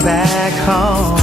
back home.